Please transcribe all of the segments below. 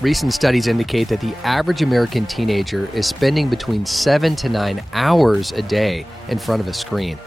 Recent studies indicate that the average American teenager is spending between seven to nine hours a day in front of a screen.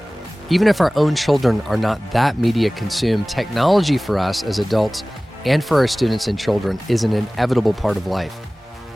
Even if our own children are not that media consumed, technology for us as adults and for our students and children is an inevitable part of life.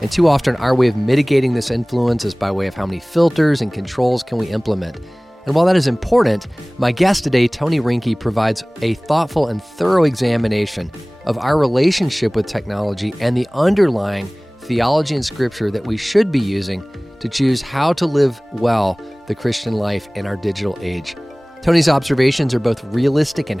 And too often, our way of mitigating this influence is by way of how many filters and controls can we implement. And while that is important, my guest today, Tony Reinke, provides a thoughtful and thorough examination of our relationship with technology and the underlying theology and scripture that we should be using to choose how to live well the Christian life in our digital age. Tony's observations are both realistic and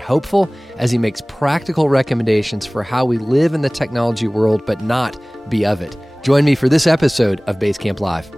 hopeful as he makes practical recommendations for how we live in the technology world but not be of it. Join me for this episode of Basecamp Live.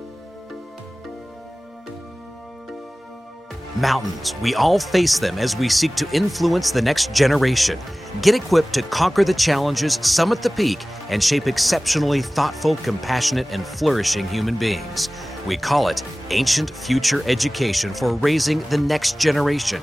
Mountains. We all face them as we seek to influence the next generation. Get equipped to conquer the challenges, summit the peak, and shape exceptionally thoughtful, compassionate, and flourishing human beings. We call it Ancient Future Education for raising the next generation.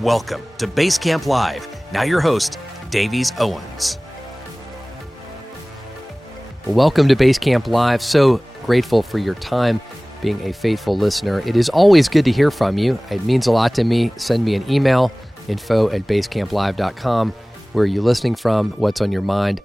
Welcome to Basecamp Live. Now, your host, Davies Owens. Welcome to Basecamp Live. So grateful for your time being a faithful listener. It is always good to hear from you. It means a lot to me. Send me an email, info at basecamplive.com. Where are you listening from? What's on your mind?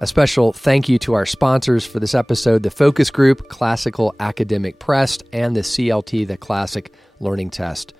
A special thank you to our sponsors for this episode the Focus Group, Classical Academic Press, and the CLT, the Classic Learning Test.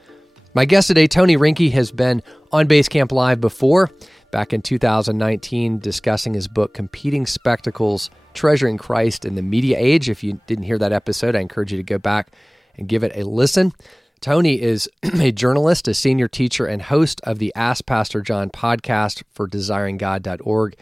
My guest today, Tony Reinke, has been on Basecamp Live before, back in 2019, discussing his book, Competing Spectacles Treasuring Christ in the Media Age. If you didn't hear that episode, I encourage you to go back and give it a listen. Tony is a journalist, a senior teacher, and host of the Ask Pastor John podcast for desiringgod.org.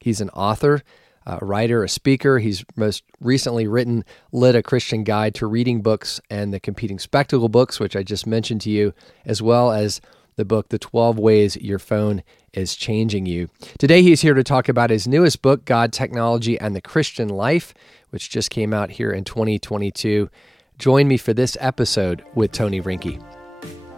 He's an author, a writer, a speaker. He's most recently written Lit a Christian Guide to Reading Books and the Competing Spectacle books, which I just mentioned to you, as well as the book, The 12 Ways Your Phone is Changing You. Today, he's here to talk about his newest book, God, Technology, and the Christian Life, which just came out here in 2022. Join me for this episode with Tony Reinke.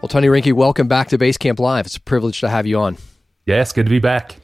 Well, Tony Reinke, welcome back to Basecamp Live. It's a privilege to have you on. Yes, good to be back.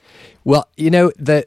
Well, you know, the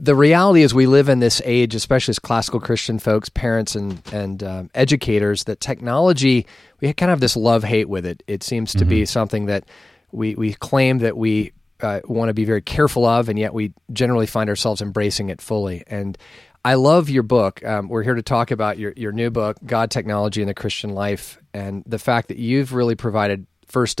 the reality is we live in this age, especially as classical Christian folks, parents and and um, educators, that technology we kind of have this love hate with it. It seems to mm-hmm. be something that we we claim that we uh, want to be very careful of, and yet we generally find ourselves embracing it fully. And I love your book. Um, we're here to talk about your your new book, God, Technology, and the Christian Life, and the fact that you've really provided first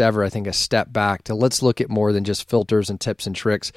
ever, I think, a step back to let's look at more than just filters and tips and tricks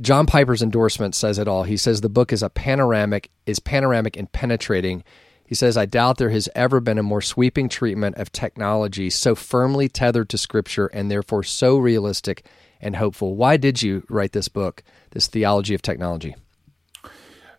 John Piper's endorsement says it all. He says the book is a panoramic is panoramic and penetrating. He says I doubt there has ever been a more sweeping treatment of technology so firmly tethered to scripture and therefore so realistic and hopeful. Why did you write this book, this theology of technology?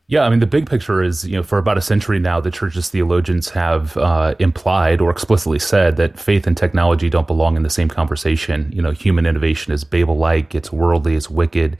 Yeah, I mean, the big picture is, you know, for about a century now, the church's theologians have uh, implied or explicitly said that faith and technology don't belong in the same conversation. You know, human innovation is Babel like, it's worldly, it's wicked,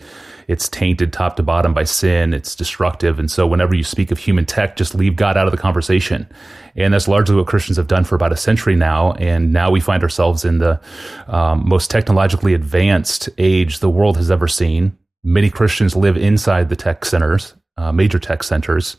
it's tainted top to bottom by sin, it's destructive. And so, whenever you speak of human tech, just leave God out of the conversation. And that's largely what Christians have done for about a century now. And now we find ourselves in the um, most technologically advanced age the world has ever seen. Many Christians live inside the tech centers uh, major tech centers.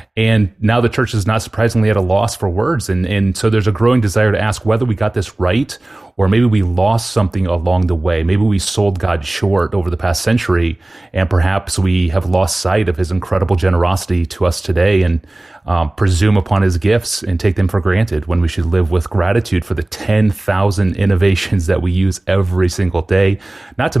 And now the church is not surprisingly at a loss for words. And, and so there's a growing desire to ask whether we got this right or maybe we lost something along the way. Maybe we sold God short over the past century and perhaps we have lost sight of his incredible generosity to us today and um, presume upon his gifts and take them for granted when we should live with gratitude for the 10,000 innovations that we use every single day. Not to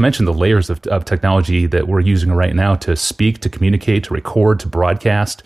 mention the layers of, of technology that we're using right now to speak, to communicate, to record, to broadcast.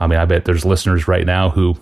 I mean, I bet there's listeners right now who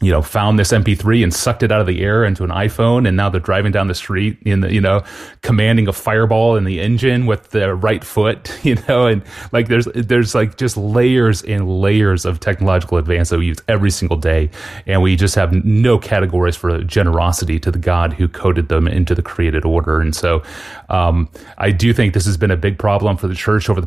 you know, found this MP3 and sucked it out of the air into an iPhone, and now they're driving down the street in the, you know, commanding a fireball in the engine with the right foot, you know, and like there's there's like just layers and layers of technological advance that we use every single day, and we just have no categories for generosity to the God who coded them into the created order, and so um, I do think this has been a big problem for the church over the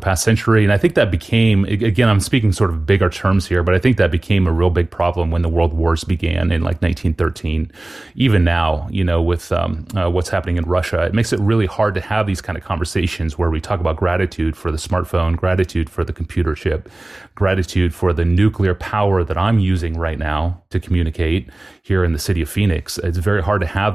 past century, and I think that became again I'm speaking sort of bigger terms here, but I think that became a real big problem when the world wars began in like 1913, even now, you know, with um, uh, what's happening in Russia, it makes it really hard to have these kind of conversations where we talk about gratitude for the smartphone, gratitude for the computer chip, gratitude for the nuclear power that I'm using right now to communicate here in the city of Phoenix. It's very hard to have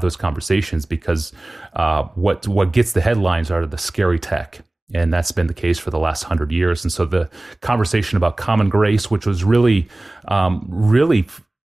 those conversations because uh, what what gets the headlines are the scary tech and that's been the case for the last hundred years. And so the conversation about common grace, which was really, um, really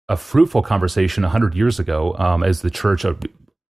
a fruitful conversation hundred years ago, um, as the church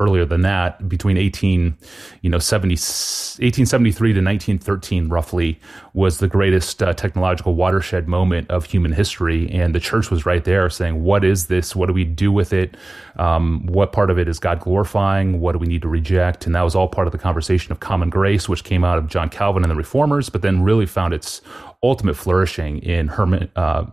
earlier than that, between 18, you know, 70, 1873 to 1913, roughly, was the greatest uh, technological watershed moment of human history. And the church was right there saying, what is this? What do we do with it? Um, what part of it is God glorifying? What do we need to reject? And that was all part of the conversation of common grace, which came out of John Calvin and the reformers, but then really found its ultimate flourishing in Herman uh,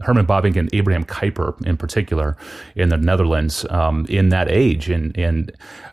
Herman Bavinck and Abraham Kuyper in particular in the Netherlands um, in that age and and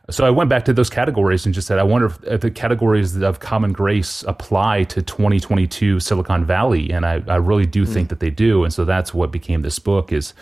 so I went back to those categories and just said I wonder if, if, the categories of common grace apply to 2022 Silicon Valley and I, I really do mm. think that they do and so that's what became this book is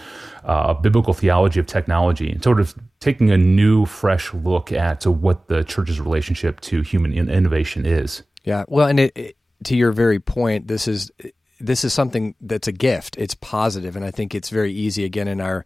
uh, a biblical theology of technology and sort of taking a new fresh look at to what the church's relationship to human in- innovation is. Yeah, well, and it, it to your very point, this is this is something that's a gift. It's positive, and I think it's very easy again in our,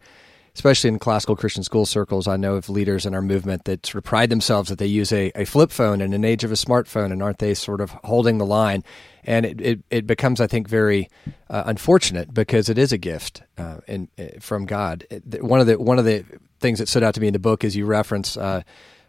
especially in classical Christian school circles. I know of leaders in our movement that sort of pride themselves that they use a, a flip phone in an age of a smartphone, and aren't they sort of holding the line? And it, it, it becomes, I think, very uh, unfortunate because it is a gift uh, in, uh, from God. one of the one of the things that stood out to me in the book is you reference uh,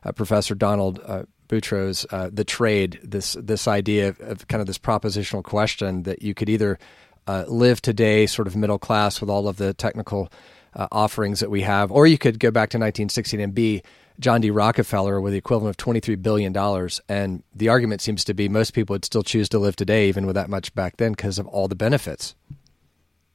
uh Professor Donald uh, Uh, the trade, this this idea of, kind of this propositional question that you could either uh, live today, sort of middle class, with all of the technical uh, offerings that we have, or you could go back to 1916 and be John D. Rockefeller with the equivalent of 23 billion dollars. And the argument seems to be most people would still choose to live today, even with that much back then, because of all the benefits.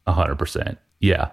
Hundred percent. Yeah,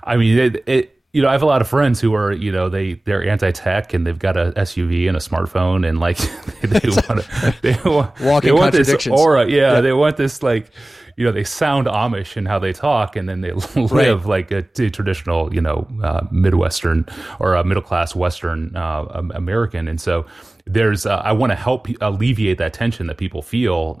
I mean it, it you know, I have a lot of friends who are, you know, they they're anti-tech and they've got a SUV and a smartphone and like they, they want to they want, walking they want this aura. Yeah, yeah, they want this like, you know, they sound Amish in how they talk and then they live right. like a, a, traditional, you know, uh, Midwestern or a middle class Western uh, American. And so there's uh, I want to help alleviate that tension that people feel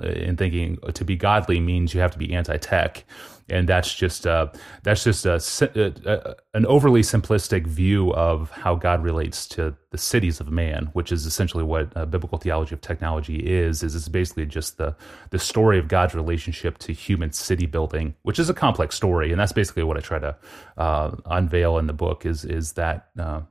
in thinking to be godly means you have to be anti-tech and that's just uh, that's just a, a, a, an overly simplistic view of how God relates to the cities of man, which is essentially what biblical theology of technology is. Is it's basically just the the story of God's relationship to human city building, which is a complex story, and that's basically what I try to uh, unveil in the book. Is is that uh,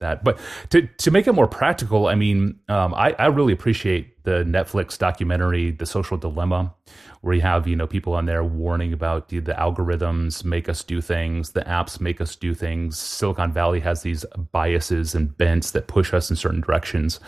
that. But to to make it more practical, I mean, um, I, I really appreciate the Netflix documentary, The Social Dilemma, where you have you know people on there warning about the, the algorithms make us do things, the apps make us do things. Silicon Valley has these biases and bents that push us in certain directions,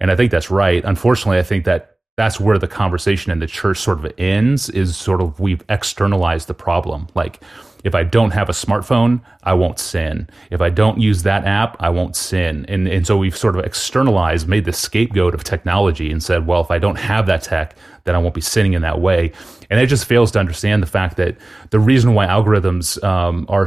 and I think that's right. Unfortunately, I think that that's where the conversation in the church sort of ends. Is sort of we've externalized the problem, like if I don't have a smartphone, I won't sin. If I don't use that app, I won't sin. And, and so we've sort of externalized, made the scapegoat of technology and said, well, if I don't have that tech, then I won't be sinning in that way. And it just fails to understand the fact that the reason why algorithms um, are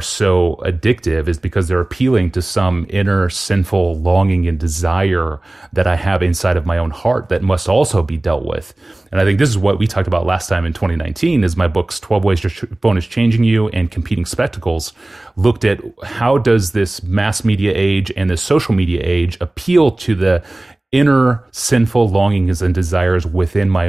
so addictive is because they're appealing to some inner sinful longing and desire that I have inside of my own heart that must also be dealt with. And I think this is what we talked about last time in 2019 is my books 12 Ways Your Phone is Changing You and Competing Spectacles looked at how does this mass media age and this social media age appeal to the inner sinful longings and desires within my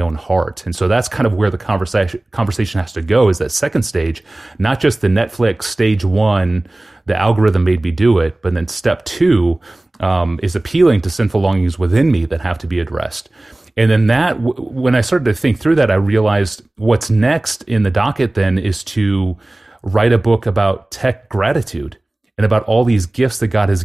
own heart. And so that's kind of where the conversation conversation has to go is that second stage, not just the Netflix stage 1 the algorithm made me do it, but then step 2 um, is appealing to sinful longings within me that have to be addressed. And then that, when I started to think through that, I realized what's next in the docket then is to write a book about tech gratitude and about all these gifts that God has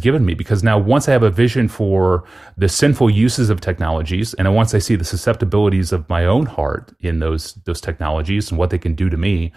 given me. Because now, once I have a vision for the sinful uses of technologies, and once I see the susceptibilities of my own heart in those those technologies and what they can do to me,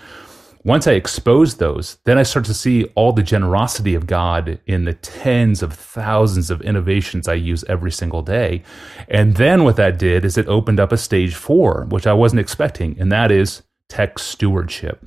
once I expose those, then I start to see all the generosity of God in the tens of thousands of innovations I use every single day. And then what that did is it opened up a stage four, which I wasn't expecting, and that is tech stewardship.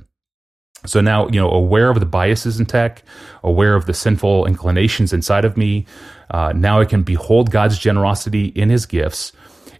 So now, you know, aware of the biases in tech, aware of the sinful inclinations inside of me. Uh, now I can behold God's generosity in his gifts.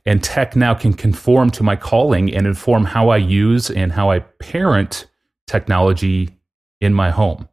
And tech now can conform to my calling and inform how I use and how I parent technology in my home.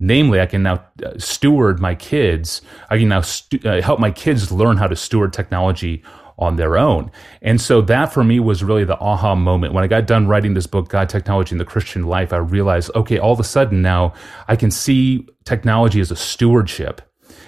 Namely, I can now uh, steward my kids. I can now uh, help my kids learn how to steward technology on their own. And so that for me was really the aha moment. When I got done writing this book, God, Technology, and the Christian Life, I realized, okay, all of a sudden now I can see technology as a stewardship.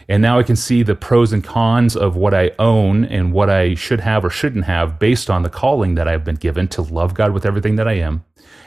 And now I can see the pros and cons of what I own and what I should have or shouldn't have based on the calling that I've been given to love God with everything that I am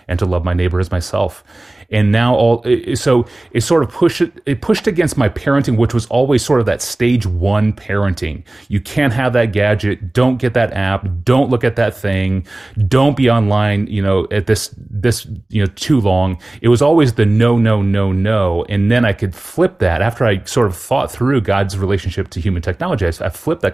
and to love my neighbor as myself. And now all so it sort of pushed it pushed against my parenting which was always sort of that stage one parenting. You can't have that gadget. Don't get that app. Don't look at that thing. Don't be online you know at this this you know too long. It was always the no no no no. And then i could flip that after i sort of thought through god's relationship to human technology i, I flipped that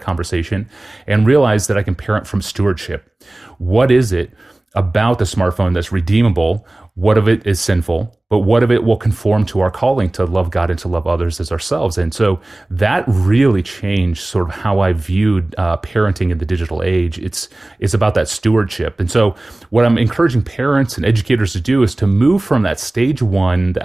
conversation and realized that i can parent from stewardship. What is it about the smartphone that's redeemable what of it is sinful, but what of it will conform to our calling to love God and to love others as ourselves. And so that really changed sort of how I viewed uh, parenting in the digital age. It's it's about that stewardship. And so what I'm encouraging parents and educators to do is to move from that stage one, the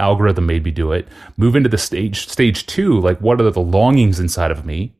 algorithm made me do it, move into the stage stage two, like what are the longings inside of me,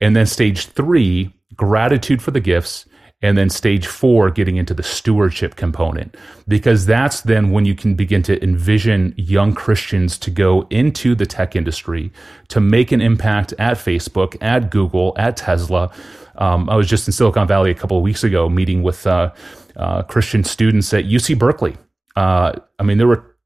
and then stage three, gratitude for the gifts and then stage four getting into the stewardship component. Because that's then when you can begin to envision young christians to go into the tech industry to make an impact at facebook at google at tesla. Um, i was just in silicon valley a couple of weeks ago meeting with uh, uh, christian students at uc berkeley. Uh, i mean there were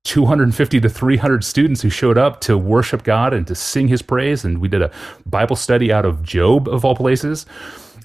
250 to 300 students who showed up to worship god and to sing his praise and we did a bible study out of job of all places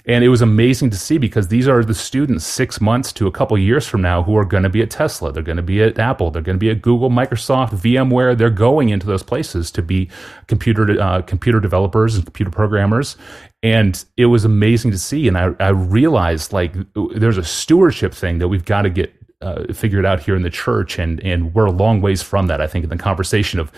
and it was amazing to see because these are the students six months to a couple years from now who are going to be at Tesla. They're going to be at Apple. They're going to be at Google, Microsoft, VMware. They're going into those places to be computer uh, computer developers and computer programmers. And it was amazing to see. And I, I realized like there's a stewardship thing that we've got to get uh, figured out here in the church, and and we're a long ways from that. I think in the conversation of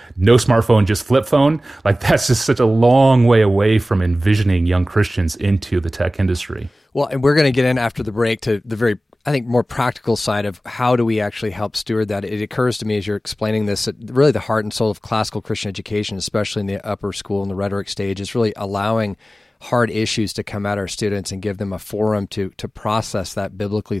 no smartphone, just flip phone, like that's just such a long way away from envisioning young Christians into the tech industry. Well, and we're going to get in after the break to the very I think more practical side of how do we actually help steward that. It occurs to me as you're explaining this that really the heart and soul of classical Christian education, especially in the upper school and the rhetoric stage, is really allowing hard issues to come at our students and give them a forum to to process that biblically,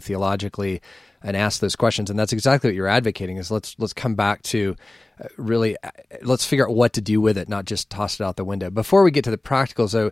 theologically, and ask those questions. And that's exactly what you're advocating. Is let's let's come back to uh, really uh, let's figure out what to do with it, not just toss it out the window. Before we get to the practicals, though,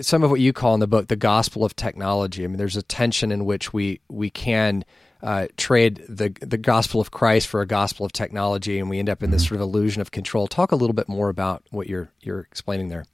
some of what you call in the book the gospel of technology. I mean, there's a tension in which we we can. Uh, trade the the gospel of Christ for a gospel of technology, and we end up in this mm-hmm. sort of illusion of control. Talk a little bit more about what you're you're explaining there.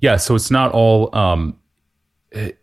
Yeah, so it's not all um, it,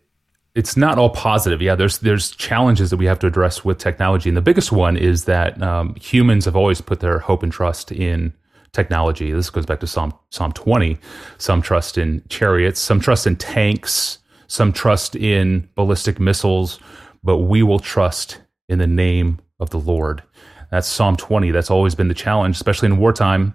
it's not all positive. Yeah, there's there's challenges that we have to address with technology, and the biggest one is that um, humans have always put their hope and trust in technology. This goes back to Psalm Psalm 20. Some trust in chariots, some trust in tanks, some trust in ballistic missiles, but we will trust in the name of the Lord. That's Psalm 20. That's always been the challenge, especially in wartime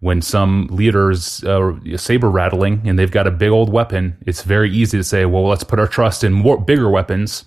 when some leaders uh, saber rattling and they've got a big old weapon, it's very easy to say, well, let's put our trust in more bigger weapons.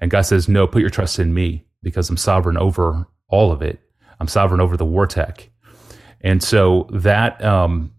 And God says, no, put your trust in me because I'm sovereign over all of it. I'm sovereign over the war tech. And so that um,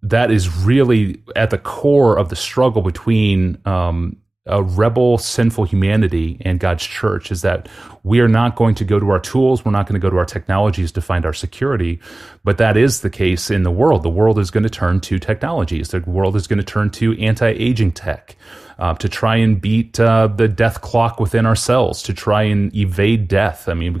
that is really at the core of the struggle between um, a rebel, sinful humanity and God's church is that we are not going to go to our tools, we're not going to go to our technologies to find our security. But that is the case in the world. The world is going to turn to technologies, the world is going to turn to anti aging tech. Uh, to try and beat uh, the death clock within ourselves, to try and evade death. I mean, we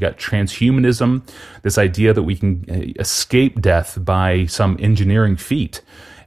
got transhumanism, this idea that we can uh, escape death by some engineering feat.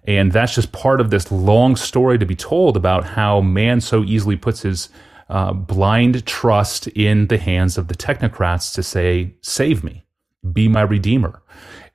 And that's just part of this long story to be told about how man so easily puts his uh, blind trust in the hands of the technocrats to say, save me, be my redeemer.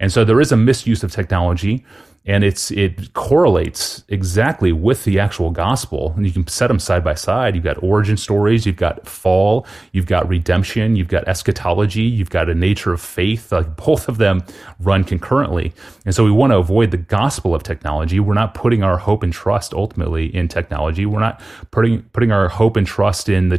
And so there is a misuse of technology. And it's it correlates exactly with the actual gospel. And you can set them side by side. You've got origin stories. You've got fall. You've got redemption. You've got eschatology. You've got a nature of faith. Like both of them run concurrently. And so we want to avoid the gospel of technology. We're not putting our hope and trust ultimately in technology. We're not putting putting our hope and trust in the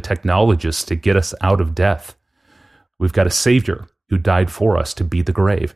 technologists to get us out of death. We've got a savior who died for us to beat the grave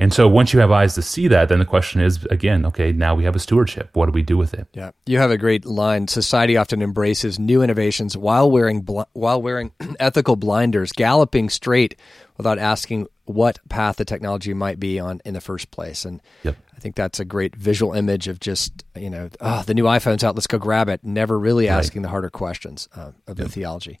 and so once you have eyes to see that, then the question is again, okay, now we have a stewardship. What do we do with it? Yeah, you have a great line. Society often embraces new innovations while wearing bl- while wearing ethical blinders, galloping straight without asking what path the technology might be on in the first place. And yep. I think that's a great visual image of just you know, oh, the new iPhone's out, let's go grab it. Never really asking right. the harder questions uh, of yep. the theology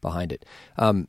behind it. Um,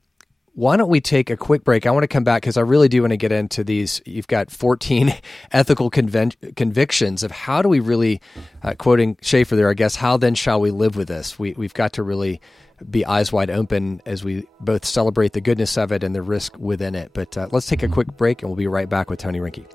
why don't we take a quick break? I want to come back because I really do want to get into these. You've got 14 ethical conven- convictions of how do we really, uh, quoting Schaeffer there, I guess, how then shall we live with this? We, we've got to really be eyes wide open as we both celebrate the goodness of it and the risk within it. But uh, let's take a quick break and we'll be right back with Tony Reinke.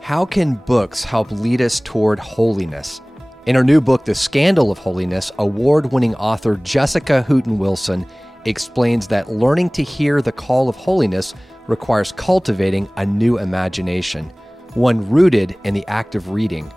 How can books help lead us toward holiness? In her new book, The Scandal of Holiness, award winning author Jessica Hooten Wilson explains that learning to hear the call of holiness requires cultivating a new imagination, one rooted in the act of reading.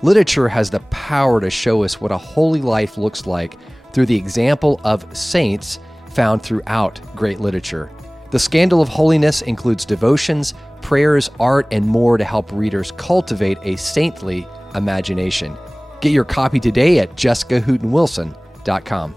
Literature has the power to show us what a holy life looks like through the example of saints found throughout great literature. The Scandal of Holiness includes devotions, prayers, art, and more to help readers cultivate a saintly imagination. Get your copy today at jessicahootenwilson.com.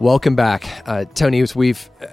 Welcome back. Uh, Tony, as we've uh,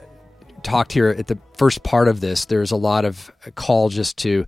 talked here at the first part of this, there's a lot of call just to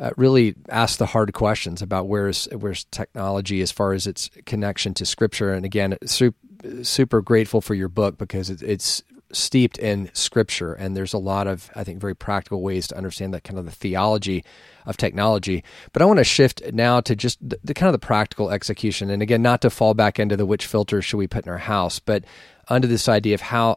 uh, really ask the hard questions about where's where's technology as far as its connection to Scripture. And again, super, super grateful for your book because it, it's steeped in scripture and there's a lot of i think very practical ways to understand that kind of the theology of technology. But i want to shift now to just the, the, kind of the practical execution. And again not to fall back into the which filters should we put in our house but under this idea of how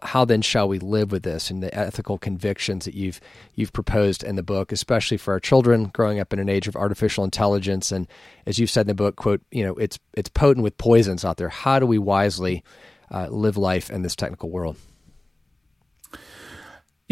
how then shall we live with this and the ethical convictions that you've you've proposed in the book especially for our children growing up in an age of artificial intelligence. And as you've said in the book quote you know it's it's potent with poisons out there. How do we wisely uh, live life in this technical world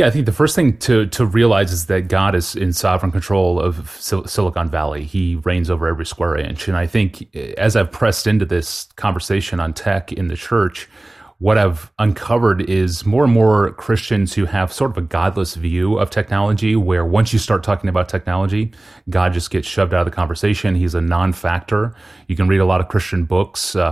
yeah, I think the first thing to to realize is that God is in sovereign control of Sil- Silicon Valley. He reigns over every square inch, and I think eh, as I've pressed into this conversation on tech in the church, what I've uncovered is more and more Christians who have sort of a godless view of technology, where once you start talking about technology, God just gets shoved out of the conversation. He's a non-factor. You can read a lot of Christian books, uh,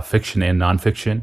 fiction and nonfiction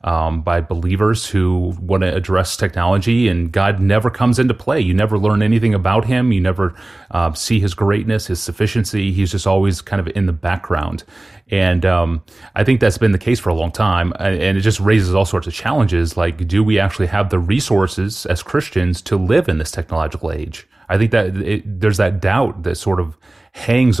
um, by believers who want to address technology, and God never comes into play. You never learn anything about Him. You never uh, see His greatness, His sufficiency. He's just always kind of in the background. And um, I think that's been the case for a long time. And it just raises all sorts of challenges like, do we actually have the resources as Christians to live in this technological age? I think that it, there's that doubt that sort of hangs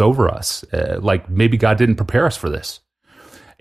over us. Uh, like maybe God didn't prepare us for this.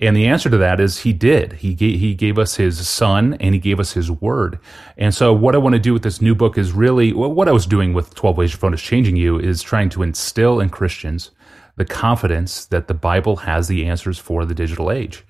And the answer to that is he did. He gave, he gave us his son and he gave us his word. And so what I want to do with this new book is really what I was doing with 12 Ways Your Phone is Changing You is trying to instill in Christians the confidence that the Bible has the answers for the digital age.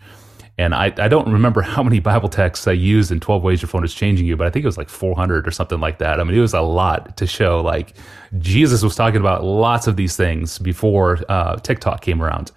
And I, I don't remember how many Bible texts I used in 12 Ways Your Phone is Changing You, but I think it was like 400 or something like that. I mean, it was a lot to show like Jesus was talking about lots of these things before uh, TikTok came around.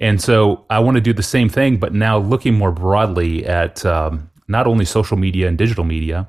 And so I want to do the same thing, but now looking more broadly at um, not only social media and digital media,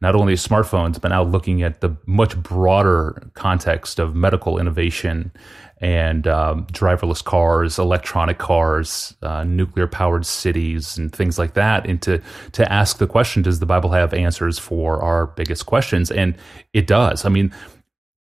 not only smartphones, but now looking at the much broader context of medical innovation and um, driverless cars, electronic cars, uh, nuclear powered cities, and things like that. And to, to ask the question, does the Bible have answers for our biggest questions? And it does. I mean,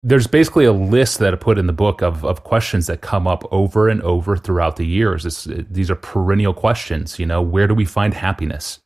there's basically a list that I put in the book of, of questions that come up over and over throughout the years. It's, these are perennial questions. You know, where do we find happiness?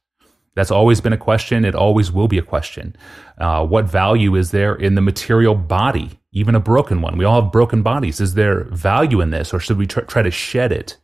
That's always been a question. It always will be a question. Uh, what value is there in the material body, even a broken one? We all have broken bodies. Is there value in this, or should we tr- try to shed it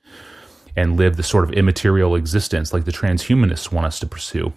and live the sort of immaterial existence like the transhumanists want us to pursue?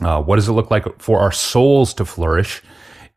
Uh, what does it look like for our souls to flourish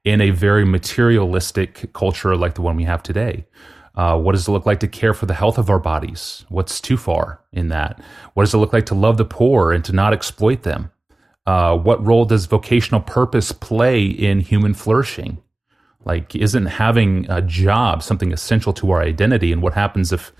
in a very materialistic culture like the one we have today? Uh, what does it look like to care for the health of our bodies? What's too far in that? What does it look like to love the poor and to not exploit them? Uh, what role does vocational purpose play in human flourishing? Like, isn't having a job something essential to our identity? And what happens if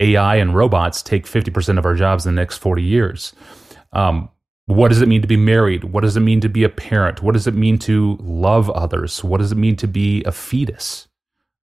AI and robots take 50% of our jobs in the next 40 years? Um, what does it mean to be married? What does it mean to be a parent? What does it mean to love others? What does it mean to be a fetus,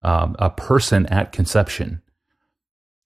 um, a person at conception?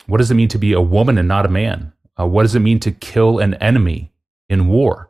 What does it mean to be a woman and not a man? Uh, what does it mean to kill an enemy in war?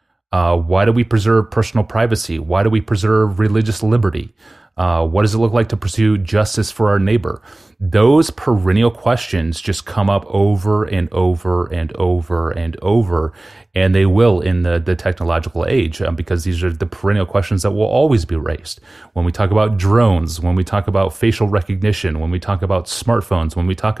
Uh, why do we preserve personal privacy? Why do we preserve religious liberty? Uh, what does it look like to pursue justice for our neighbor? Those perennial questions just come up over and over and over and over, and they will in the, the technological age um, because these are the perennial questions that will always be raised. When we talk about drones, when we talk about facial recognition, when we talk about smartphones, when we talk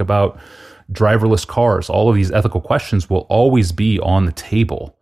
about driverless cars, all of these ethical questions will always be on the table.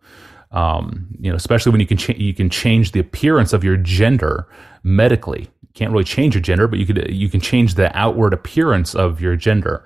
Um, you know, especially when you can cha- you can change the appearance of your gender medically You can't really change your gender, but you could you can change the outward appearance of your gender.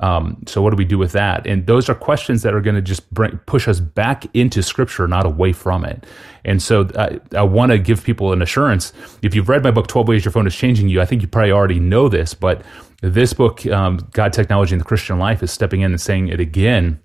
Um, so what do we do with that? And those are questions that are going to just bring, push us back into Scripture, not away from it. And so I, I want to give people an assurance. If you've read my book, 12 Ways Your Phone is Changing You, I think you probably already know this, but this book, um, God, Technology, and the Christian Life, is stepping in and saying it again.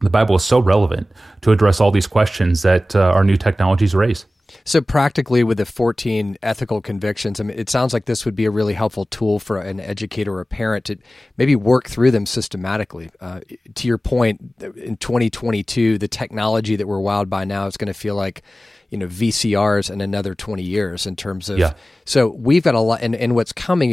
The Bible is so relevant to address all these questions that uh, our new technologies raise. So practically, with the 14 ethical convictions, I mean, it sounds like this would be a really helpful tool for an educator or a parent to maybe work through them systematically. Uh, to your point, in 2022, the technology that we're wowed by now is going to feel like you know VCRs in another 20 years in terms of yeah. so we've got a lot and, and what's coming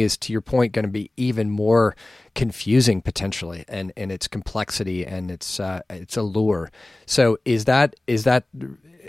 is to your point going to be even more confusing potentially and and its complexity and its uh, its allure so is that is that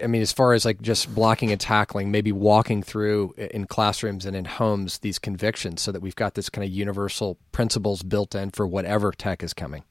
I mean, as far as like just blocking and tackling, maybe walking through in classrooms and in homes these convictions so that we've got this kind of universal principles built in for whatever tech is coming.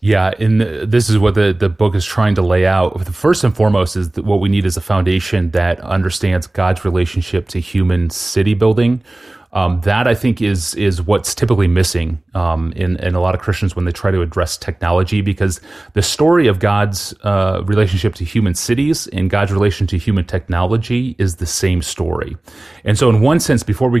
Yeah, and this is what the, the book is trying to lay out. First and foremost is what we need is a foundation that understands God's relationship to human city building, um, that I think is is what's typically missing um, in in a lot of Christians when they try to address technology, because the story of God's uh, relationship to human cities and God's relation to human technology is the same story. And so, in one sense, before we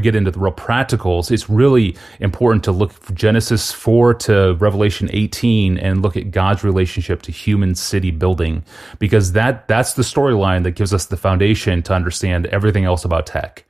get into the real practicals, it's really important to look Genesis four to Revelation eighteen and look at God's relationship to human city building, because that that's the storyline that gives us the foundation to understand everything else about tech.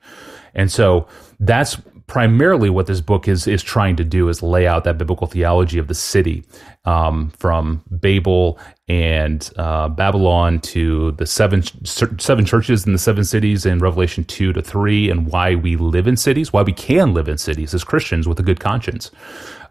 And so that's primarily what this book is is trying to do is lay out that biblical theology of the city um, from Babel and uh, Babylon to the seven seven churches in the seven cities in Revelation two to three, and why we live in cities, why we can live in cities as Christians with a good conscience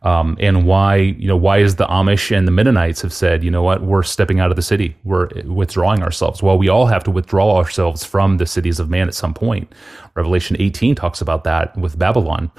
um, and why you know why is the Amish and the Mennonites have said you know what? We're stepping out of the city. We're withdrawing ourselves. Well we all have to withdraw ourselves from the cities of man at some point. Revelation 18 talks about that with Babylon.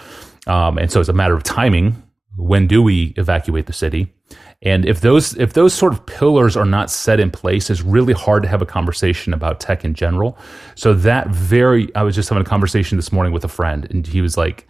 Um, and so it's a matter of timing. When do we evacuate the city? And if those if those sort of pillars are not set in place, it's really hard to have a conversation about tech in general. So that very I was just having a conversation this morning with a friend, and he was like,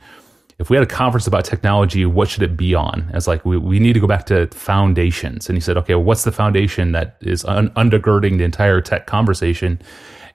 if we had a conference about technology, what should it be on? As like, we, we need to go back to foundations. And he said, okay, well, what's the foundation that is un- undergirding the entire tech conversation?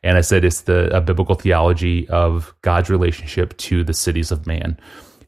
And I said, it's the biblical theology of God's relationship to the cities of man.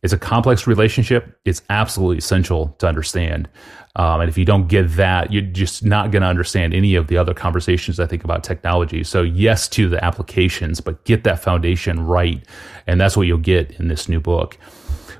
It's a complex relationship. It's absolutely essential to understand. Um, and if you don't get that, you're just not going to understand any of the other conversations I think about technology. So, yes to the applications, but get that foundation right. And that's what you'll get in this new book.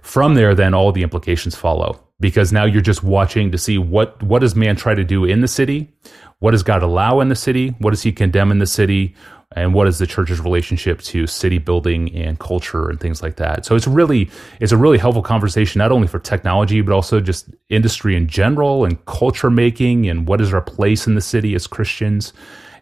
From there, then all the implications follow. Because now you're just watching to see what what does man try to do in the city, what does God allow in the city, what does He condemn in the city, and what is the church's relationship to city building and culture and things like that. So it's really it's a really helpful conversation not only for technology but also just industry in general and culture making and what is our place in the city as Christians?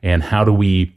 And how do we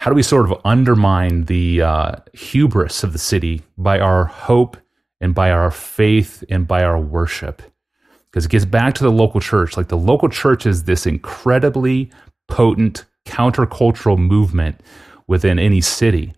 how do we sort of undermine the uh, hubris of the city by our hope and by our faith and by our worship. Because it gets back to the local church. Like the local church is this incredibly potent countercultural movement within any city.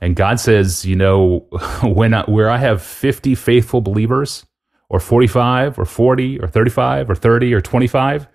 And God says, you know, when I, where I have 50 faithful believers, or 45, or 40, or 35, or 30, or 25,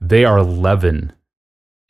they are 11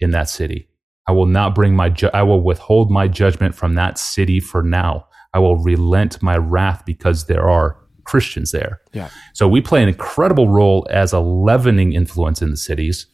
in that city. I will not bring my, ju- I will withhold my judgment from that city for now. I will relent my wrath because there are Christians there. Yeah. So we play an incredible role as a leavening influence in the cities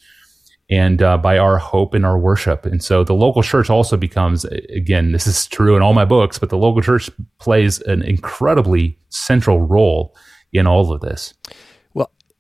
and uh, by our hope and our worship. And so the local church also becomes, again, this is true in all my books, but the local church plays an incredibly central role in all of this.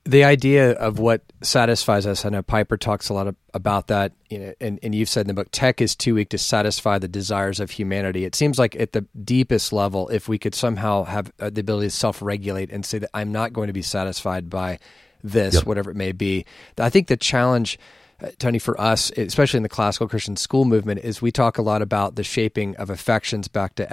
The idea of what satisfies us, I know Piper talks a lot of, about that, you know, and, and you've said in the book, tech is too weak to satisfy the desires of humanity. It seems like at the deepest level, if we could somehow have uh, the ability to self regulate and say that I'm not going to be satisfied by this, yep. whatever it may be, I think the challenge uh, Tony, for us, especially in the classical Christian school movement, is we talk a lot about the shaping of affections back to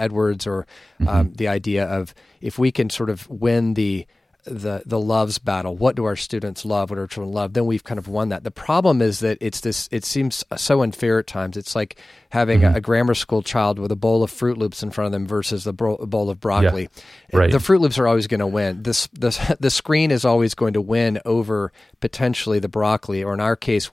Edwards or um, mm-hmm. the idea of if we can sort of win the the the loves battle. What do our students love? What do our children love? Then we've kind of won that. The problem is that it's this. It seems so unfair at times. It's like having mm-hmm. a, a, grammar school child with a bowl of Froot Loops in front of them versus the bro- bowl of broccoli. Yeah, right. The Froot Loops are always going to win. This this the screen is always going to win over potentially the broccoli. Or in our case,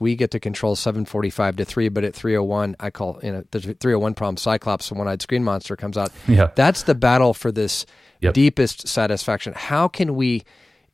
we get to control 745 to three, but at 301, I call you know the 301 problem. Cyclops, the one-eyed screen monster, comes out. Yeah. That's the battle for this yep. deepest satisfaction. How can we?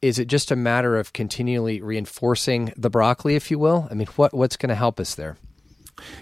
Is it just a matter of continually reinforcing the broccoli, if you will? I mean, what what's going to help us there?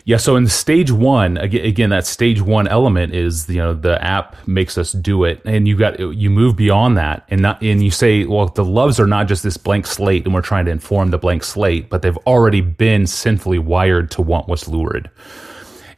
Yeah, so in stage one, again, that stage one element is you know the app makes us do it, and you got you move beyond that, and not and you say, well, the loves are not just this blank slate, and we're trying to inform the blank slate, but they've already been sinfully wired to want what's lurid,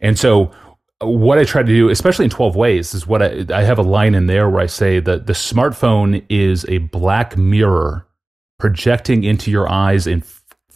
and so what I try to do, especially in 12 ways, is what I, I have a line in there where I say that the smartphone is a black mirror projecting into your eyes in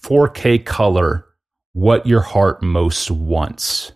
4K color what your heart most wants.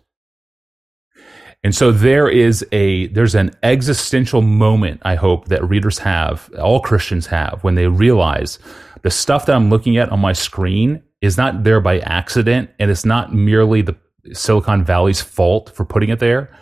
And so there is a there's an existential moment I hope that readers have, all Christians have when they realize the stuff that I'm looking at on my screen is not there by accident and it's not merely the Silicon Valley's fault for putting it there.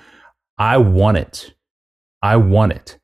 I want it. I want it.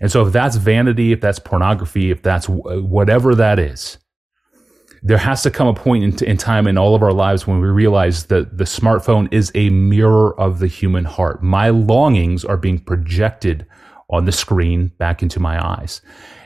And so if that's vanity, if that's pornography, if that's whatever that is, there has to come a point in, in, time in all of our lives when we realize that the smartphone is a mirror of the human heart. My longings are being projected on the screen back into my eyes.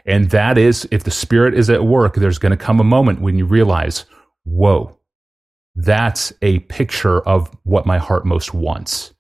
And that is, if the spirit is at work, there's going to come a moment when you realize, whoa, that's a picture of what my heart most wants.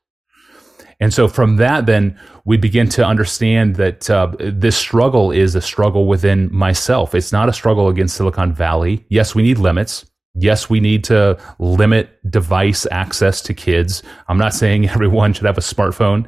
And so from that, then we begin to understand that uh, this struggle is a struggle within myself. It's not a struggle against Silicon Valley. Yes, we need limits. Yes, we need to limit device access to kids. I'm not saying everyone should have a smartphone.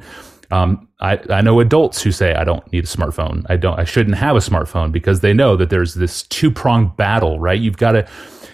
Um, I, I know adults who say I don't need a smartphone. I don't. I shouldn't have a smartphone because they know that there's this two pronged battle. Right? You've got to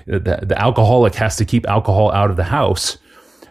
the, the alcoholic has to keep alcohol out of the house.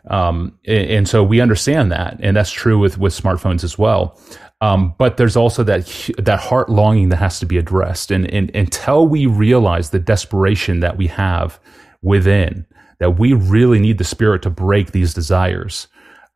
Um, and, and, so we understand that, and that's true with with smartphones as well. Um, but there's also that that heart longing that has to be addressed, and, and until we realize the desperation that we have within, that we really need the Spirit to break these desires.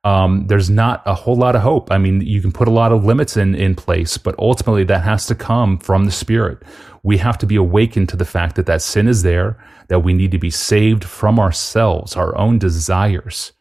Um, there's not a whole lot of hope. I mean, you can put a lot of limits in in place, but ultimately that has to come from the Spirit. We have to be awakened to the fact that that sin is there, that we need to be saved from ourselves, our own desires.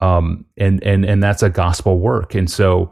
Um, and, and, and that's a gospel work. And so,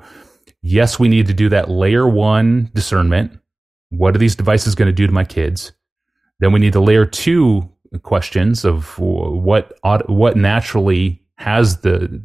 yes, we need to do that layer one discernment. What are these devices going to do to my kids? Then we need the layer two questions of what, what naturally has the,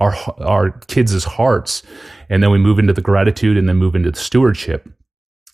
our, our kids' hearts. And then we move into the gratitude and then move into the stewardship.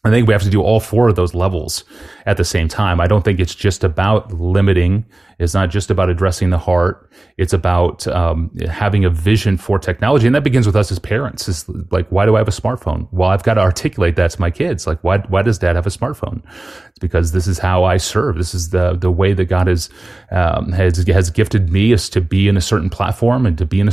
I think we have to do all four of those levels at the same time. I don't think it's just about limiting. It's not just about addressing the heart. It's about um, having a vision for technology, and that begins with us as parents. Is like, why do I have a smartphone? Well, I've got to articulate that to my kids. Like, why why does Dad have a smartphone? It's because this is how I serve. This is the the way that God has um, has has gifted me is to be in a certain platform and to be in a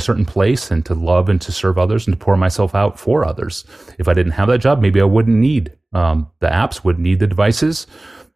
certain place and to love and to serve others and to pour myself out for others. If I didn't have that job, maybe I wouldn't need um, the apps would need the devices.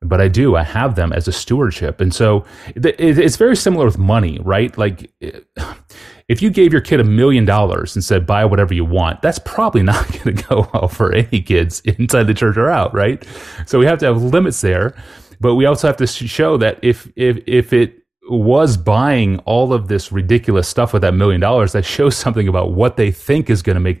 but I do. I have them as a stewardship. And so it's very similar with money, right? Like if you gave your kid a million dollars and said, buy whatever you want, that's probably not going to go well for any kids inside the church or out, right? So we have to have limits there. But we also have to show that if, if, if it was buying all of this ridiculous stuff with that million dollars, that shows something about what they think is going to make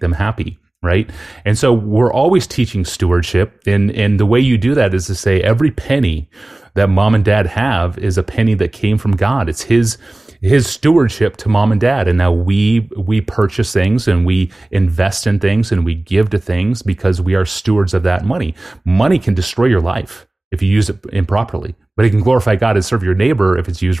them happy right? And so we're always teaching stewardship. And, and the way you do that is to say every penny that mom and dad have is a penny that came from God. It's his, his stewardship to mom and dad. And now we, we purchase things and we invest in things and we give to things because we are stewards of that money. Money can destroy your life if you use it improperly but it can glorify God and serve your neighbor if it's used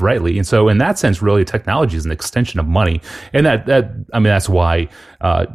rightly. And so, in that sense, really, technology is an extension of money, and that that I mean, that's why uh,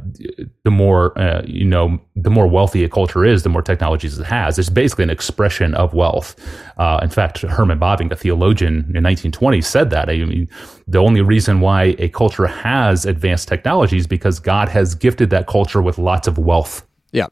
the more uh, you know, the more wealthy a culture is, the more technologies it has. It's basically an expression of wealth. Uh, in fact, Herman Bavinck, a theologian in 1920, said that. I mean, the only reason why a culture has advanced technology is because God has gifted that culture with lots of wealth. Yeah.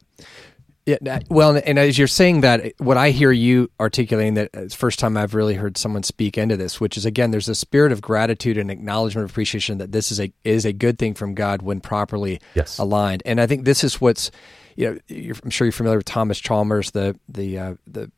Yeah, uh, well, and as you're saying that, eh, what I hear you articulating that uh, it's first time I've really heard someone speak into this, which is again, there's a spirit of gratitude and acknowledgement of appreciation that this is a is a good thing from God when properly yes. aligned. And I think this is what's, you know, I'm sure you're familiar with Thomas Chalmers, the the uh, the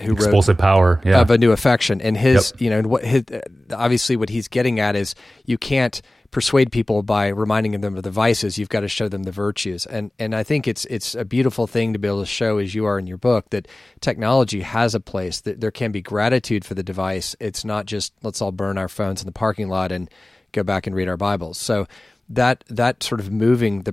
who explosive wrote power yeah. of a new affection, and his, yep. you know, and what his, uh, obviously what he's getting at is you can't persuade people by reminding them of the vices. You've got to show them the virtues, and and I think it's it's a beautiful thing to be able to show, as you are in your book, that technology has a place. That there can be gratitude for the device. It's not just let's all burn our phones in the parking lot and go back and read our Bibles. So that that sort of moving the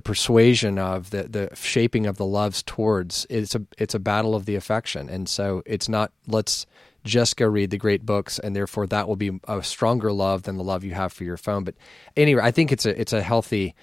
persuasion of the the shaping of the loves towards it's a it's a battle of the affection and so it's not let's just go read the great books, and therefore that will be a stronger love than the love you have for your phone. But anyway, I think it's a it's a healthy,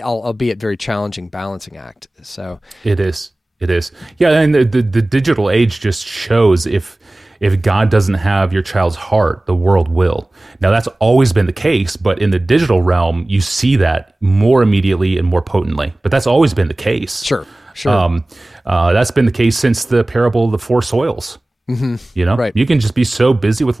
albeit very challenging balancing act. So it is. It is. Yeah, and the, the, the digital age just shows if if God doesn't have your child's heart, the world will. Now that's always been the case, but in the digital realm, you see that more immediately and more potently. But that's always been the case. Sure. Sure. Um, uh, that's been the case since the parable of the four soils. Mm-hmm. You know, right. you can just be so busy with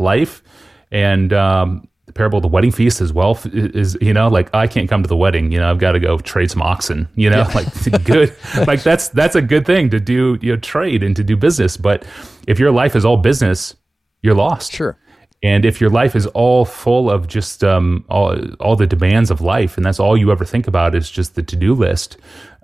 life, and um, the parable of the wedding feast as well is you know like I can't come to the wedding. You know, I've got to go trade some oxen. You know, yeah. like good, like that's that's a good thing to do. You know, trade and to do business. But if your life is all business, you're lost. Sure. And if your life is all full of just um, all all the demands of life, and that's all you ever think about is just the to do list,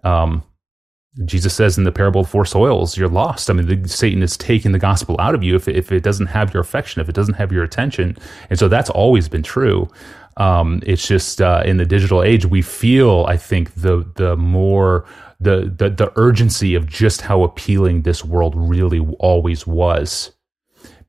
um, Jesus says in the parable of four soils, you're lost. I mean, the, Satan is taking the gospel out of you if, if it doesn't have your affection, if it doesn't have your attention. And so that's always been true. Um, it's just uh, in the digital age, we feel, I think, the the more the, the the urgency of just how appealing this world really always was,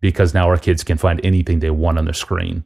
because now our kids can find anything they want on their screen.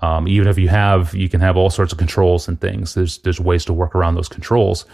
Um, even if you have, you can have all sorts of controls and things. There's there's ways to work around those controls.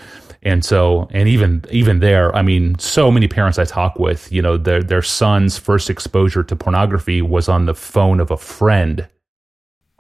And so, and even even there, I mean, so many parents I talk with, you know, their their son's first exposure to pornography was on the phone of a friend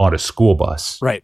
on a school bus, right,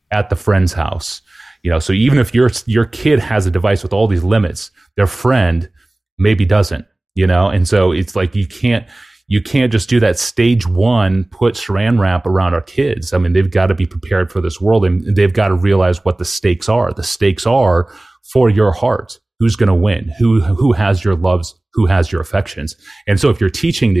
at the friend's house. You know, so even if your your kid has a device with all these limits, their friend maybe doesn't. You know, and so it's like you can't you can't just do that stage one put saran wrap around our kids. I mean, they've got to be prepared for this world and they've got to realize what the stakes are. The stakes are for your heart. Who's going to win? Who, who has your loves? Who has your affections? And so if you're teaching the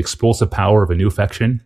explosive power of a new affection,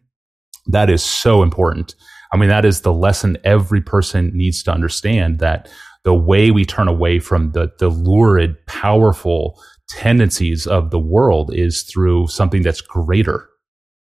that is so important. I mean, that is the lesson every person needs to understand that the way we turn away from the, the lurid, powerful tendencies of the world is through something that's greater.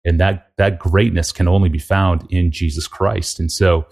And that, that greatness can only be found in Jesus Christ. And so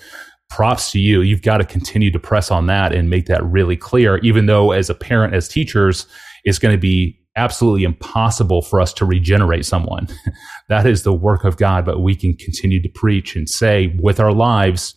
props to you. You've got to continue to press on that and make that really clear, even though as a parent, as teachers, it's going to be absolutely impossible for us to regenerate someone. that is the work of God, but we can continue to preach and say with our lives,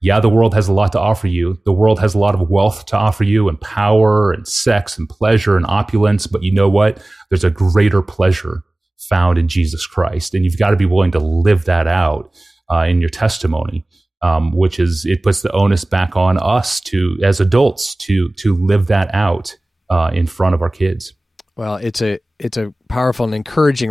yeah, the world has a lot to offer you. The world has a lot of wealth to offer you and power and sex and pleasure and opulence. But you know what? There's a greater pleasure found in Jesus Christ. And you've got to be willing to live that out uh, in your testimony um, which is it puts the onus back on us to as adults to to live that out uh, in front of our kids. Well, it's a it's a powerful and encouraging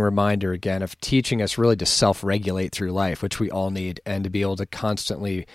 reminder again of teaching us really to self-regulate through life, which we all need, and to be able to constantly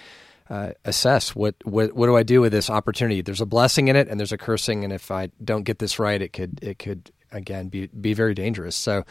uh, assess what, what what do I do with this opportunity. There's a blessing in it, and there's a cursing, and if I don't get this right, it could it could again be be very dangerous. So,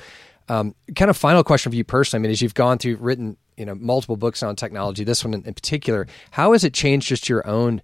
um, kind of final question for you personally. I mean, as you've gone through, written you know multiple books on technology, this one in, in particular, how has it changed just your own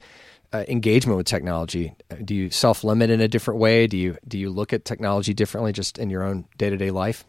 uh, engagement with technology? Do you self limit in a different way? Do you do you look at technology differently just in your own day to day life?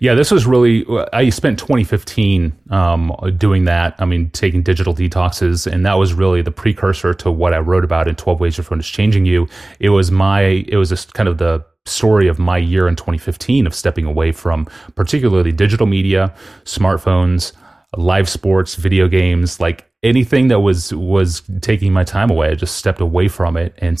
Yeah, this was really. I spent 2015 um, doing that. I mean, taking digital detoxes, and that was really the precursor to what I wrote about in 12 Ways Your Phone is Changing You. It was my. It was just kind of the story of my year in 2015 of stepping away from particularly digital media, smartphones, live sports, video games, like anything that was was taking my time away. I just stepped away from it and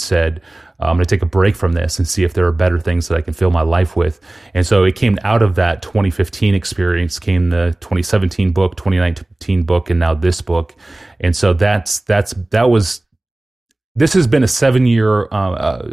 said, uh, I'm going to take a break from this and see if there are better things that I can fill my life with. And so it came out of that 2015 experience came the 2017 book, 2019 book, and now this book. And so that's that's that was this has been a seven year uh, uh,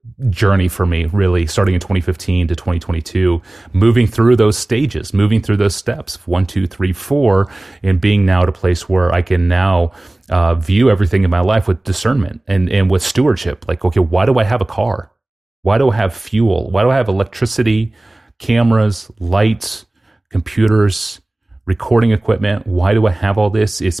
journey for me, really, starting in 2015 to 2022, moving through those stages, moving through those steps one, two, three, four, and being now at a place where I can now uh, view everything in my life with discernment and, and with stewardship. Like, okay, why do I have a car? Why do I have fuel? Why do I have electricity, cameras, lights, computers, recording equipment? Why do I have all this? It's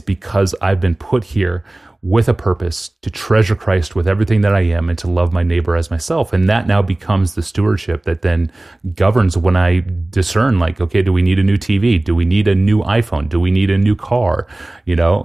because I've been put here with a purpose to treasure Christ with everything that I am and to love my neighbor as myself. And that now becomes the stewardship that then governs when I discern, like, okay, do we need a new TV? Do we need a new iPhone? Do we need a new car? You know,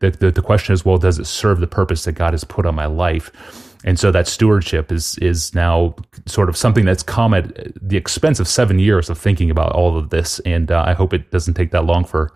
the, the, the question is, well, does it serve the purpose that God has put on my life? And so that stewardship is is now sort of something that's come at the expense of seven years of thinking about all of this. And uh, I hope it doesn't take that long for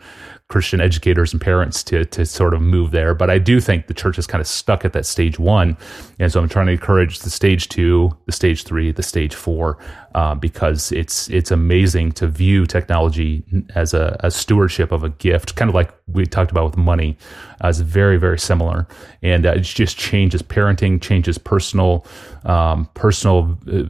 Christian educators and parents to to sort of move there. But I do think the church is kind of stuck at that stage one, and so I'm trying to encourage the stage two, the stage three, the stage four, uh, because it's it's amazing to view technology as a, a, stewardship of a gift, kind of like we talked about with money, as very very similar, and uh, it just changes parenting, changes personal um, personal uh,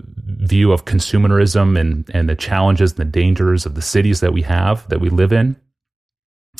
view of consumerism and and the challenges and the dangers of the cities that we have that we live in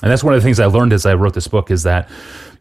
and that's one of the things I learned as I wrote this book is that,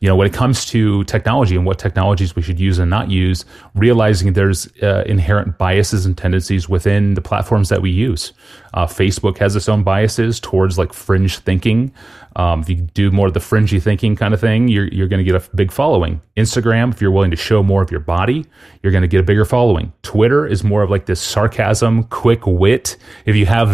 you know, when it comes to technology and what technologies we should use and not use, realizing there's uh, inherent biases and tendencies within the platforms that we use. Uh, Facebook has its own biases towards like fringe thinking. Um, if you do more of the fringy thinking kind of thing, you're, you're going to get a big following. Instagram, if you're willing to show more of your body, you're going to get a bigger following. Twitter is more of like this sarcasm, quick wit. If you have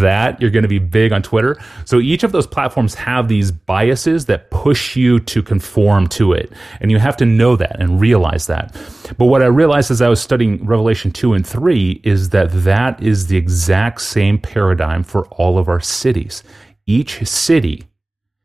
that, you're going to be big on Twitter. So each of those platforms have these biases that push you to conform to it. And you have to know that and realize that. But what I realized as I was studying Revelation 2 and 3 is that that is the exact same paradigm for all of our cities. Each city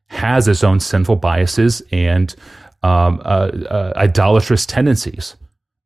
has its own sinful biases and um, uh, uh, idolatrous tendencies.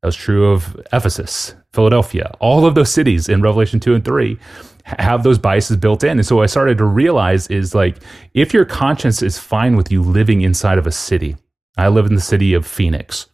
That was true of Ephesus, Philadelphia. All of those cities in Revelation 2 and 3 have those biases built in. And so I started to realize is like, if your conscience is fine with you living inside of a city, I live in the city of Phoenix.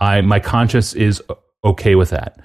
I, my conscience is okay with that.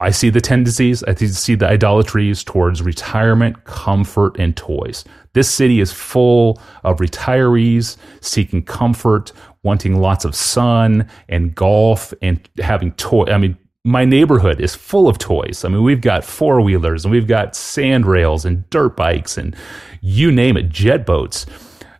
I see the tendencies, I see the idolatries towards retirement, comfort, and toys. This city is full of retirees seeking comfort, wanting lots of sun and golf and having toy. I mean, my neighborhood is full of toys. I mean, we've got four wheelers and we've got sand rails and dirt bikes and you name it, jet boats.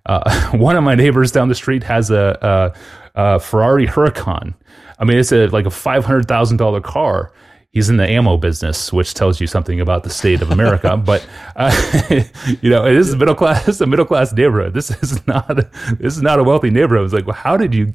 Uh, one of my neighbors down the street has a, a, a Ferrari Huracan. I mean, it's a, like a five hundred thousand dollar car, he's in the ammo business, which tells you something about the state of America. but uh, you know, it is a middle class. It's a middle class neighborhood. This is not. A, this is not a wealthy neighborhood. It's like, well, how did you?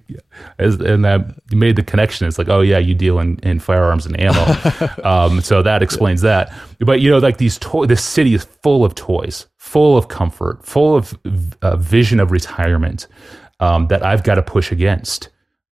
As, and that you made the connection. It's like, oh yeah, you deal in, in firearms and ammo. um, so that explains that. But you know, like these toys. This city is full of toys, full of comfort, full of uh, vision of retirement um, that I've got to push against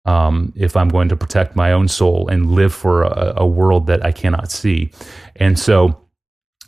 um, if I'm going to protect my own soul and live for a, a world that I cannot see. And so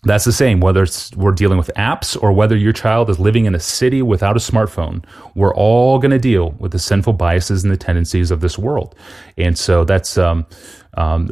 that's the same whether it's we're dealing with apps or whether your child is living in a city without a smartphone we're all going to deal with the sinful biases and the tendencies of this world and so that's um, um,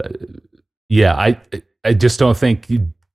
yeah i i just don't think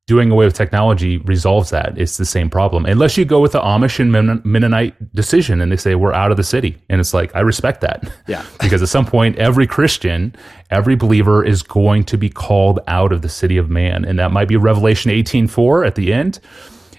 doing away with technology resolves that. It's the same problem. Unless you go with the Amish and Mennonite decision and they say, we're out of the city. And it's like, I respect that. Yeah. because at some point, every Christian, every believer is going to be called out of the city of man. And that might be Revelation 18.4 at the end.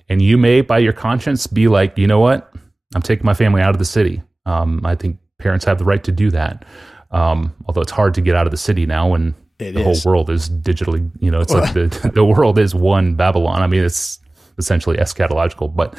And you may, by your conscience, be like, you know what? I'm taking my family out of the city. Um, I think parents have the right to do that. Um, although it's hard to get out of the city now when it the is. whole world is digitally, you know, it's like the, the world is one Babylon. I mean, it's essentially eschatological, but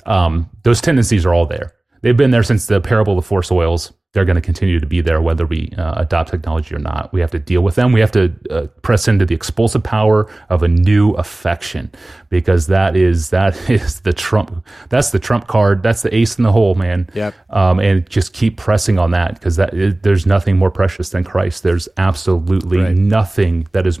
um, those tendencies are all there. They've been there since the parable of the four soils they're going to continue to be there whether we uh, adopt technology or not. We have to deal with them. We have to uh, press into the expulsive power of a new affection because that is that is the trump. That's the trump card. That's the ace in the hole, man. Yep. Um, and just keep pressing on that because that is, there's nothing more precious than Christ. There's absolutely right. nothing that is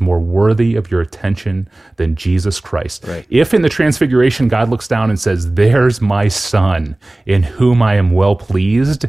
more worthy of your attention than Jesus Christ. Right. If in the Transfiguration God looks down and says, "There's my Son, in whom I am well pleased."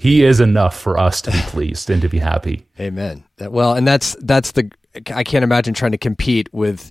He is enough for us to be pleased and to be happy. Amen. Well, and that's that's the I can't imagine trying to compete with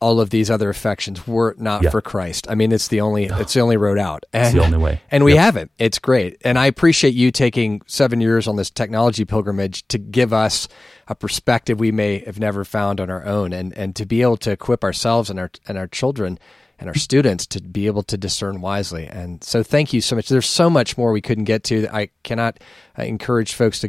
all of these other affections were it not yeah. for Christ. I mean, it's the only it's the only road out. And, it's the only way. And we yep. have it. It's great. And I appreciate you taking 7 years on this technology pilgrimage to give us a perspective we may have never found on our own and and to be able to equip ourselves and our and our children and our students to be able to discern wisely. And so, thank you so much. There's so much more we couldn't get to. I cannot uh, encourage folks to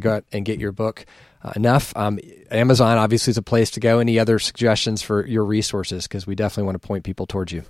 go out and get your book uh, enough. Um, Amazon obviously is a place to go. Any other suggestions for your resources? Because we definitely want to point people towards you.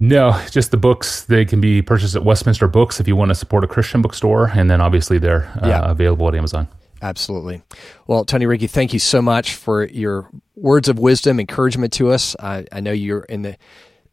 No, just the books. They can be purchased at Westminster Books if you want to support a Christian bookstore, and then obviously they're uh, yeah. available at Amazon. Absolutely. Well, Tony Reinke, thank you so much for your words of wisdom, encouragement to us. I, I know you're in the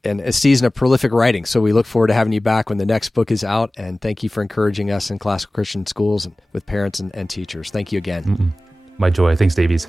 in a season of prolific writing, so we look forward to having you back when the next book is out. And thank you for encouraging us in classical Christian schools and with parents and, and teachers. Thank you again. Mm-mm. My joy. Thanks, Davies.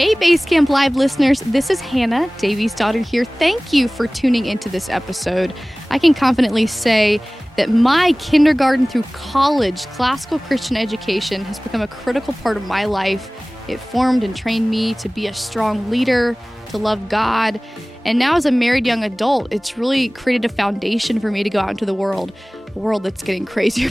Hey, Basecamp Live listeners, this is Hannah, Davey's daughter here. Thank you for tuning into this episode. I can confidently say that my kindergarten through college classical Christian education has become a critical part of my life. It formed and trained me to be a strong leader, to love God. And now, as a married young adult, it's really created a foundation for me to go out into the world, a world that's getting crazier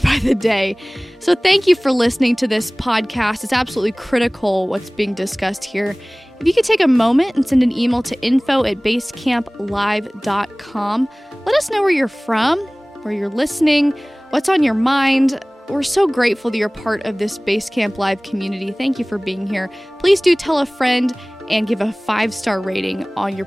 by the day. So, thank you for listening to this podcast. It's absolutely critical what's being discussed here. If you could take a moment and send an email to info at basecamplive.com, let us know where you're from where you're listening, what's on your mind. We're so grateful that you're part of this Basecamp Live community. Thank you for being here. Please do tell a friend and give a five star rating on your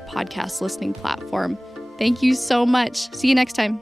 podcast listening platform. Thank you so much. See you next time.